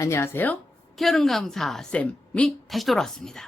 안녕하세요. 결혼강사 쌤이 다시 돌아왔습니다.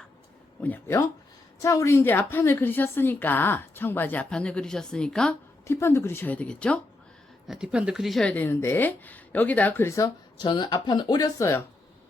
뭐냐고요? 자, 우리 이제 앞판을 그리셨으니까, 청바지 앞판을 그리셨으니까, 뒷판도 그리셔야 되겠죠? 자, 뒷판도 그리셔야 되는데, 여기다 그래서 저는 앞판을 오렸어요.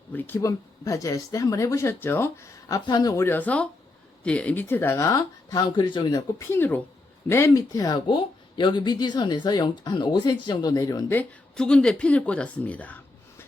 우리 기본 바지 했을 때 한번 해보셨죠? 앞판을 오려서, 뒤- 밑에다가 다음 그릴 쪽에 넣고 핀으로 맨 밑에 하고 여기 미디선에서 0, 한 5cm 정도 내려오는데 두 군데 핀을 꽂았습니다.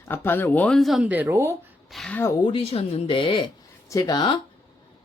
앞판을 원선대로 다 오리셨는데 제가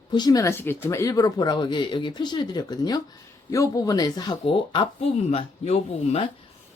보시면 아시겠지만 일부러 보라고 여기, 여기 표시를 드렸거든요. 요 부분에서 하고 앞부분만 요 부분만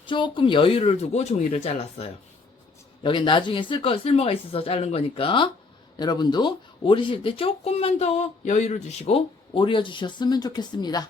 조금 여유를 두고 종이를 잘랐어요. 여기 나중에 쓸 거, 쓸모가 있어서 자른 거니까 여러분도 오리실 때 조금만 더 여유를 주시고 오려 주셨으면 좋겠습니다.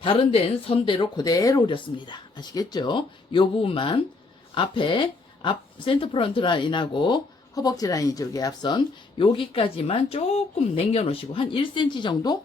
다른 데는 선대로 그대로 오렸습니다. 아시겠죠? 요 부분만 앞에 앞 센터 프런트 라인하고 허벅지 라인 쪽에 앞선 여기까지만 조금 남겨 놓으시고 한 1cm 정도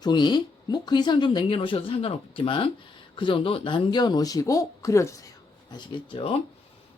종이 뭐 그 이상 좀 남겨 놓으셔도 상관없지만 그 정도 남겨 놓으시고 그려주세요. 아시겠죠?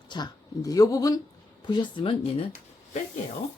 자 이제 요 부분 보셨으면 얘는 뺄게요.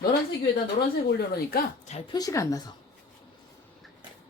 노란색 위에다 노란색 올려놓으니까 잘 표시가 안 나서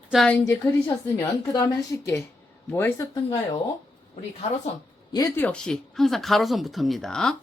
자, 이제 그리셨으면 그 다음에 하실 게 뭐가 있었던가요? 우리 가로선. 얘도 역시 항상 가로선부터입니다.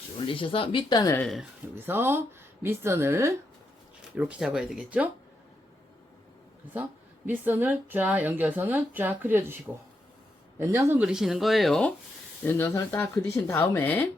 쭉 올리셔서 밑단을 여기서 밑선을 이렇게 잡아야 되겠죠? 그래서 밑선을 쫙 연결선을 쫙 그려주시고 연장선 그리시는 거예요. 연장선을 딱 그리신 다음에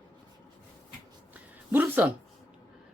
무릎선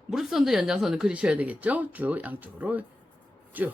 무릎선도 연장선을 그리셔야 되겠죠? 쭉 양쪽으로 쭉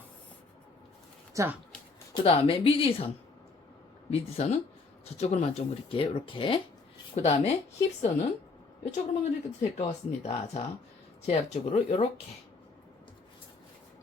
자, 그 다음에 미디선. 미디선은 저쪽으로만 좀 그릴게요. 이렇게. 그 다음에 힙선은 이쪽으로만 그려도 될 것 같습니다. 자, 제 앞쪽으로 이렇게.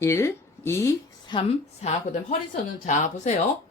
1, 2, 3, 4. 그 다음 허리선은 자, 보세요.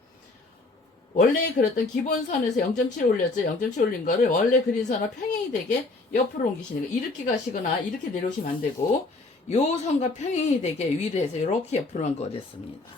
원래 그렸던 기본선에서 0.7 올렸죠. 0.7 올린 거를 원래 그린 선을 평행이 되게 옆으로 옮기시는 거. 이렇게 가시거나 이렇게 내려오시면 안 되고 요 선과 평행이 되게 위로 해서 이렇게 옆으로 한 거였습니다.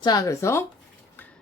자, 그래서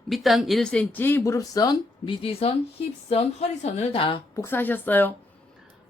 밑단 1cm, 무릎선, 미디선, 힙선, 허리선을 다 복사하셨어요.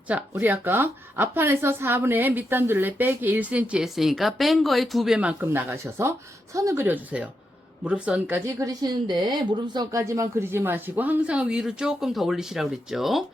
자, 우리 아까 앞판에서 4분의 밑단 둘레 빼기 1cm 했으니까 뺀 거의 두 배만큼 나가셔서 선을 그려주세요. 무릎선까지 그리시는데 무릎선까지만 그리지 마시고 항상 위로 조금 더 올리시라고 그랬죠.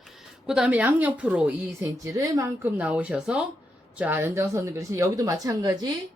그 다음에 양옆으로 2cm를 만큼 나오셔서 자, 연장선을 그리시는 여기도 마찬가지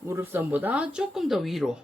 무릎선보다 조금 더 위로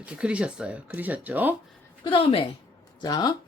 이렇게 그리셨어요. 그리셨죠? 그 다음에, 자,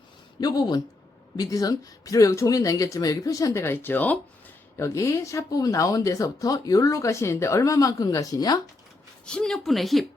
요 부분, 밑선, 비록 여기 종이 남겼지만 여기 표시한 데가 있죠? 여기 샵 부분 나온 데서부터 여기로 가시는데 얼마만큼 가시냐? 16분의 힙.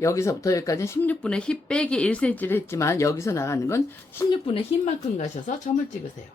여기서부터 여기까지 16분의 힙 빼기 1cm를 했지만 여기서 나가는 건 16분의 힙만큼 가셔서 점을 찍으세요.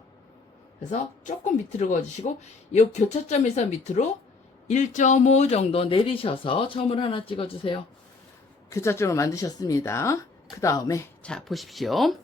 그래서 조금 밑으로 그어주시고 이 교차점에서 밑으로 1.5 정도 내리셔서 점을 하나 찍어주세요. 교차점을 만드셨습니다. 그 다음에 자 보십시오.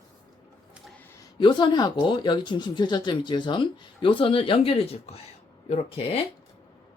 요 선하고 여기 중심 교차점 있죠, 요 선. 요 선을 연결해 줄 거예요. 요렇게.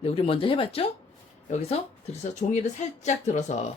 네, 우리 먼저 해봤죠? 여기서 들어서 종이를 살짝 들어서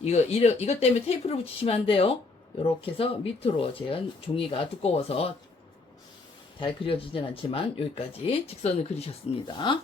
이거 이거 이것 때문에 테이프를 붙이시면 안 돼요. 요렇게 해서 밑으로 제가 종이가 두꺼워서 잘 그려지진 않지만 여기까지 직선을 그리셨습니다.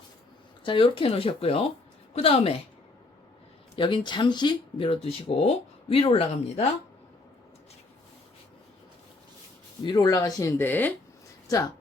자, 요렇게 해 놓으셨고요. 그 다음에 여긴 잠시 밀어두시고 위로 올라갑니다. 위로 올라가시는데 자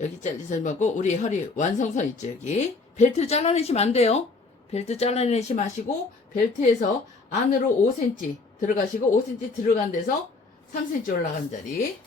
여기 잘리선 말고 우리 허리 완성선 있죠 여기 벨트 잘라내시면 안 돼요. 벨트 잘라내시 마시고 벨트에서 안으로 5cm 들어가시고 5cm 들어간 데서 3cm 올라간 자리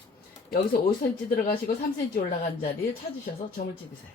여기서 5cm 들어가시고 3cm 올라간 자리를 찾으셔서 점을 찍으세요.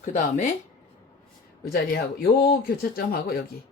그 다음에 이 자리하고 요 교차점하고 여기.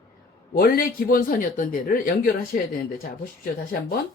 원래 기본선이었던 데를 연결하셔야 되는데 자 보십시오. 다시 한번.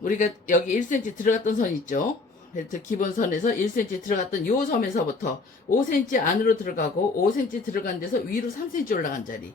우리가 여기 1cm 들어갔던 선 있죠? 벨트 기본선에서 1cm 들어갔던 요 섬에서부터 5cm 안으로 들어가고 5cm 들어간 데서 위로 3cm 올라간 자리.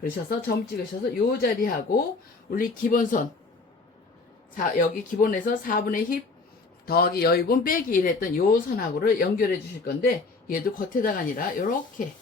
그러셔서 점 찍으셔서 요 자리하고 우리 기본선 사- 여기 기본에서 4분의 힙 더하기 여유분 빼기 1 했던 요 선하고를 연결해 주실 건데 얘도 겉에다가 아니라 요렇게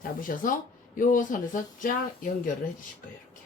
잡으셔서 요 선에서 쫙 연결을 해 주실 거예요 이렇게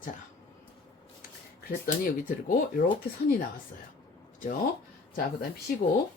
자 그랬더니 여기 들고 이렇게 선이 나왔어요 그죠 자, 그 다음 피시고.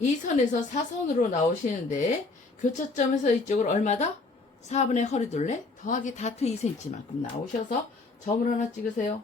이 선에서 사선으로 나오시는데, 교차점에서 이쪽으로 얼마다? 4분의 허리 둘레 더하기 다트 2cm만큼 나오셔서 점을 하나 찍으세요.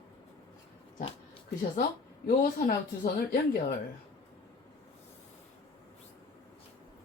자, 그셔서 요 선하고 두 선을 연결.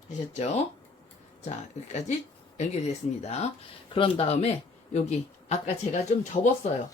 하셨죠? 자, 여기까지 연결이 됐습니다. 그런 다음에 여기 아까 제가 좀 접었어요.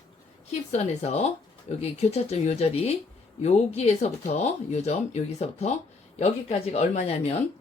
힙선에서 여기 교차점 요절이 여기에서부터 요점 여기서부터 여기까지가 얼마냐면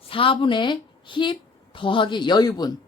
4분의 힙 더하기 여유분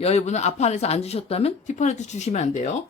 여유분은 앞판에서 앉으셨다면 뒷판에도 주시면 안 돼요.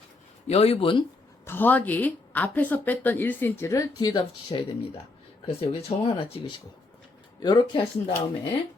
여유분 더하기 앞에서 뺐던 1cm를 뒤에다 붙이셔야 됩니다. 그래서 여기 점을 하나 찍으시고 이렇게 하신 다음에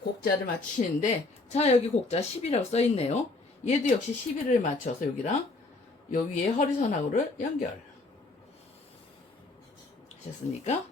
곡자를 맞추시는데 자 여기 곡자 10이라고 써 있네요. 얘도 역시 11을 맞춰서 여기랑 요 위에 허리선하고를 연결 하셨습니까?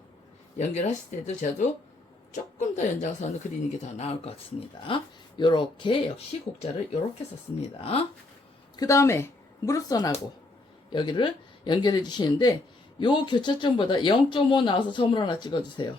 연결하실 때도 저도 조금 더 연장선을 그리는 게 더 나을 것 같습니다. 요렇게 역시 곡자를 요렇게 썼습니다. 그 다음에 무릎선하고 여기를 연결해 주시는데 요 교차점보다 0.5 나와서 점을 하나 찍어주세요.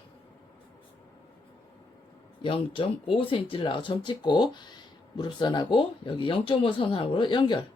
0.5cm를 나와 점 찍고 무릎선하고 여기 0.5 선하고 연결.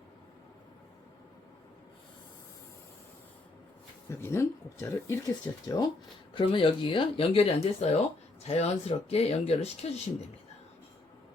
여기는 곡자를 이렇게 쓰셨죠. 그러면 여기가 연결이 안 됐어요. 자연스럽게 연결을 시켜주시면 됩니다.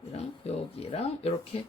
이랑 여기랑 이렇게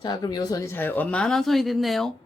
자 그럼 이 선이 잘 완만한 선이 됐네요.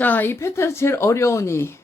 자 이 패턴에서 제일 어려우니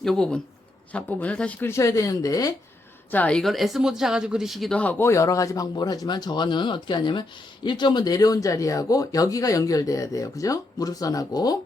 이 부분 샵 부분을 다시 그리셔야 되는데 자 이걸 S모드 잡아가지고 그리시기도 하고 여러 가지 방법을 하지만 저거는 어떻게 하냐면 1.5 내려온 자리하고 여기가 연결돼야 돼요. 그죠? 무릎선하고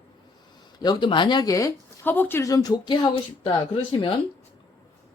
여기도 만약에 허벅지를 좀 좁게 하고 싶다 그러시면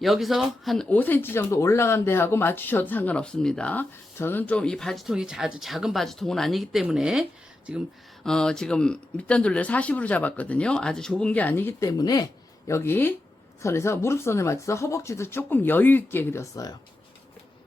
여기서 한 5cm 정도 올라간 데하고 맞추셔도 상관없습니다. 저는 좀 이 바지통이 아주 작은 바지통은 아니기 때문에 지금 어 지금 밑단둘레 40으로 잡았거든요. 아주 좁은 게 아니기 때문에 여기 선에서 무릎선을 맞춰서 허벅지도 조금 여유 있게 그렸어요.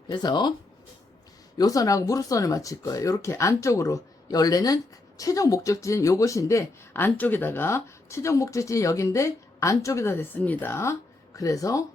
그래서 요 선하고 무릎선을 맞출 거예요. 이렇게 안쪽으로 원래는 최종 목적지는 요것인데 안쪽에다가 최종 목적지는 여긴데 안쪽에다 댔습니다. 그래서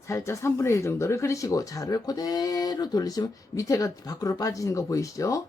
살짝 3분의 1 정도를 그리시고 자를 그대로 돌리시면 밑에가 밖으로 빠지는 거 보이시죠?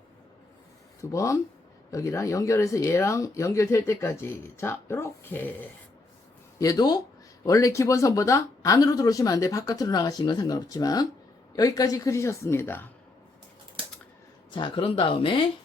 두 번 여기랑 연결해서 얘랑 연결될 때까지 자 이렇게 얘도 원래 기본선보다 안으로 들어오시면 안 돼. 바깥으로 나가시는 건 상관없지만 여기까지 그리셨습니다. 자 그런 다음에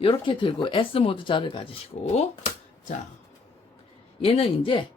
이렇게 들고 S 모드 자를 가지시고 자 얘는 이제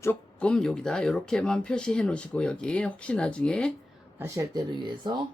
조금 여기다 이렇게만 표시해 놓으시고 여기 혹시 나중에 다시 할 때를 위해서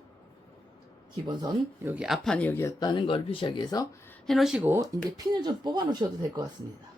기본선 여기 앞판이 여기였다는 걸 표시하기 위해서 해 놓으시고 이제 핀을 좀 뽑아 놓으셔도 될 것 같습니다.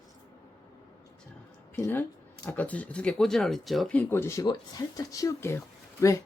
자 핀을 아까 두개 꽂으라고 그랬죠. 핀 꽂으시고 살짝 치울게요. 왜?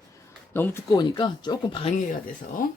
너무 두꺼우니까 조금 방해가 돼서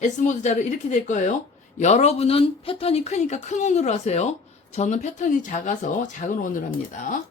S모드 자를 이렇게 될 거예요. 여러분은 패턴이 크니까 큰 원으로 하세요. 저는 패턴이 작아서 작은 원으로 합니다.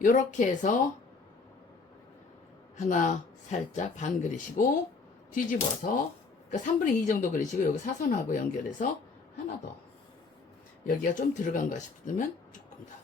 이렇게 해서 하나 살짝 반 그리시고 뒤집어서 그러니까 3분의 2 정도 그리시고 여기 사선하고 연결해서 하나 더 여기가 좀 들어간가 싶으면 조금 더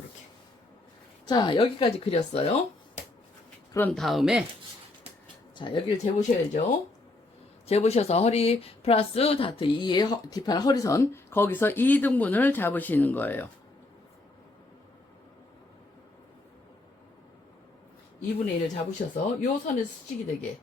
이렇게 자 여기까지 그렸어요. 그런 다음에 자 여기를 재보셔야죠. 재보셔서 허리 플러스 다트 2의 허, 뒷판 허리선 거기서 2등분을 잡으시는 거예요. 2분의 1을 잡으셔서 요 선에서 수직이 되게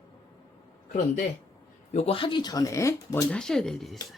그런데 요거 하기 전에 먼저 하셔야 될 일이 있어요.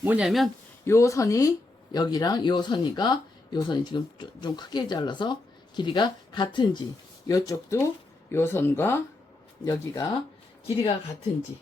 뭐냐면 요 선이 여기랑 요 선이가 요 선이 지금 좀, 좀 크게 잘라서 길이가 같은지 요쪽도 요 선과 여기가 길이가 같은지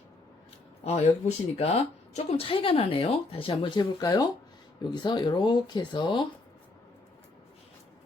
아, 여기 보시니까 조금 차이가 나네요. 다시 한번 재볼까요? 여기서 이렇게 해서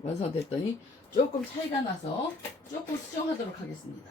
완성됐더니 조금 차이가 나서 조금 수정하도록 하겠습니다.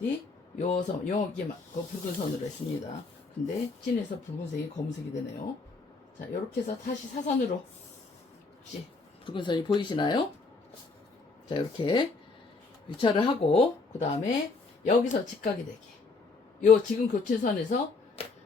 이 요선 여기 그 붉은 선으로 했습니다. 근데 진해서 붉은색이 검은색이 되네요. 자, 이렇게 해서 다시 사선으로 혹시 붉은 선이 보이시나요? 자, 이렇게 유차를 하고 그 다음에 여기서 직각이 되게 요 지금 교체선에서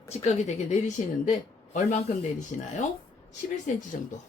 직각이 되게 내리시는데 얼만큼 내리시나요? 11cm 정도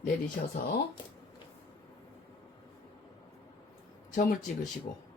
내리셔서 점을 찍으시고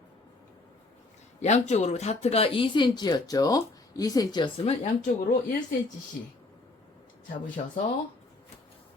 양쪽으로 다트가 2cm였죠. 2cm였으면 양쪽으로 1cm씩 잡으셔서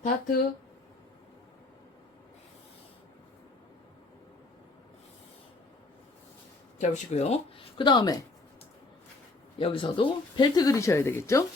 다트 잡으시고요. 그 다음에 여기서도 벨트 그리셔야 되겠죠?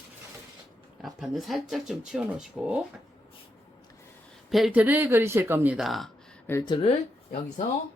앞판을 살짝 좀 치워 놓으시고 벨트를 그리실 겁니다. 벨트를 여기서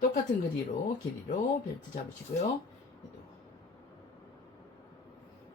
똑같은 그리로 길이로 벨트 잡으시고요.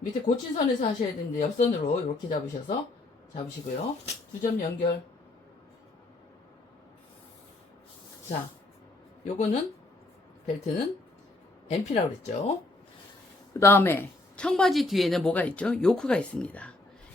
밑에 고친 선에서 하셔야 되는데 옆선으로 이렇게 잡으셔서 잡으시고요. 두 점 연결. 자, 요거는 벨트는 MP라고 그랬죠. 그 다음에 청바지 뒤에는 뭐가 있죠? 요크가 있습니다.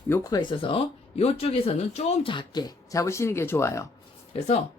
요크가 있어서 요쪽에서는 좀 작게 잡으시는 게 좋아요. 그래서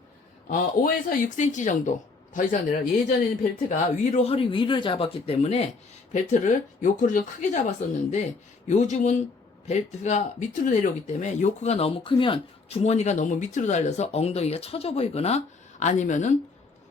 어, 5에서 6cm 정도 더 이상 내려 예전에는 벨트가 위로 허리 위를 잡았기 때문에 벨트를 요크를 좀 크게 잡았었는데 요즘은 벨트가 밑으로 내려오기 때문에 요크가 너무 크면 주머니가 너무 밑으로 달려서 엉덩이가 처져 보이거나 아니면은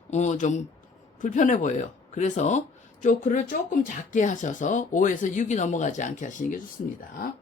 어, 좀 불편해 보여요. 그래서 조크를 조금 작게 하셔서 5에서 6이 넘어가지 않게 하시는 게 좋습니다.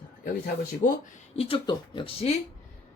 자, 여기 잡으시고 이쪽도 역시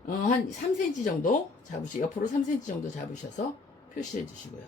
어, 한 3cm 정도 잡으시 옆으로 3cm 정도 잡으셔서 표시해 주시고요.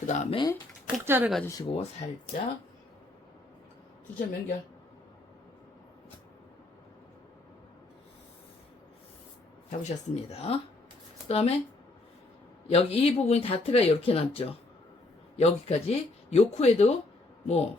그 다음에 곡자를 가지시고 살짝 두 점 연결. 잡으셨습니다. 그 다음에 여기 이 부분이 다트가 이렇게 남죠. 여기까지 요 코에도 뭐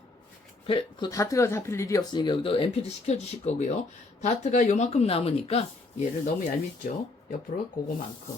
그 다트가 잡힐 일이 없으니까 여기도 MP도 시켜주실 거고요. 다트가 요만큼 남으니까 얘를 너무 얄밉죠. 옆으로 그거만큼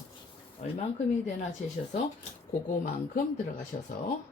얼만큼이 되나 재셔서 그거만큼 들어가셔서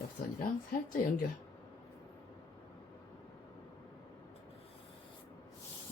옆선이랑 살짝 연결.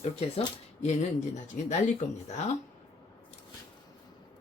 이렇게 해서 얘는 이제 나중에 날릴 겁니다.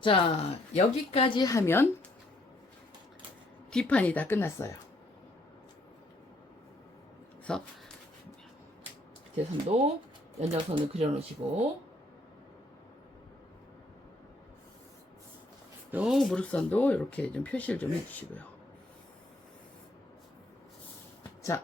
자, 여기까지 하면 뒷판이 다 끝났어요. 그래서 밑에 선도 연장선을 그려놓으시고 요 무릎선도 이렇게 좀 표시를 좀 해주시고요. 자,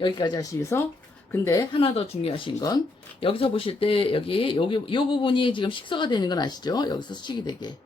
여기까지 하시면서 근데 하나 더 중요하신 건 여기서 보실 때 여기 여기 이 부분이 지금 식서가 되는 건 아시죠? 여기서 수직이 되게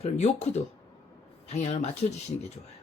그럼 요크도 방향을 맞춰주시는 게 좋아요.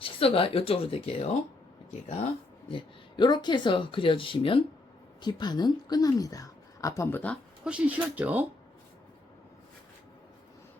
식서가 이쪽으로 되게요. 여기가 예, 이렇게 해서 그려주시면 뒷판은 끝납니다. 앞판보다 훨씬 쉬웠죠?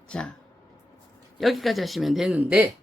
자, 여기까지 하시면 되는데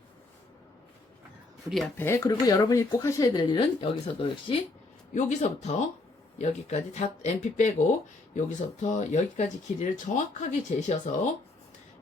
우리 앞에 그리고 여러분이 꼭 하셔야 될 일은 여기서도 역시 여기서부터 여기까지 다 MP 빼고 여기서부터 여기까지 길이를 정확하게 재셔서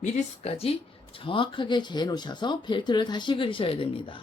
미리수까지 정확하게 재 놓으셔서 벨트를 다시 그리셔야 됩니다.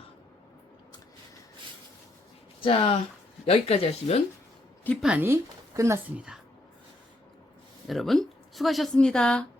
자 여기까지 하시면 뒷판이 끝났습니다. 여러분 수고하셨습니다.